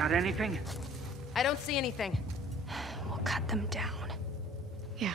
Got anything? I don't see anything. We'll cut them down. Yeah.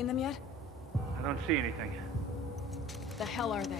Seen them yet? I don't see anything. The hell are they?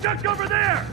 Ducked over there!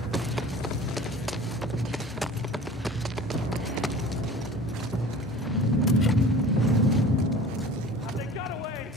They got away!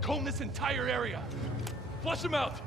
Comb this entire area. Flush them out.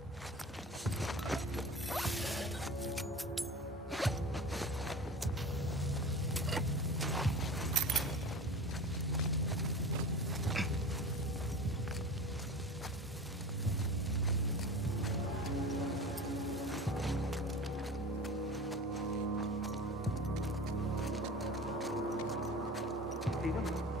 See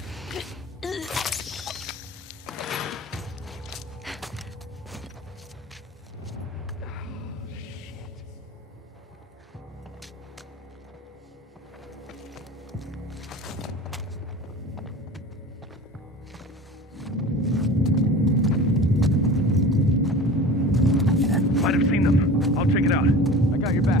Might have seen them. I'll check it out. I got your back.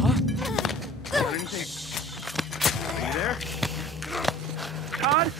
What anything? Are you there? Todd?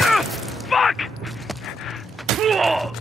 Ah, Fuck! Whoa!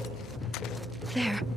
There.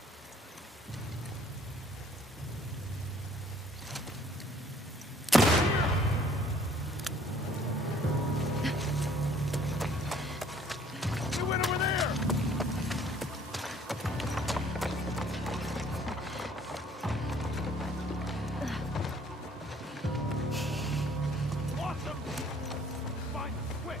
Quick!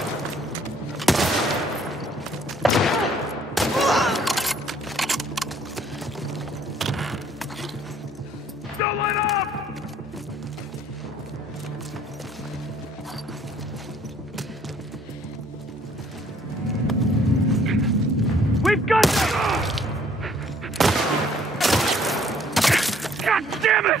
God damn it!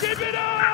Keep it up!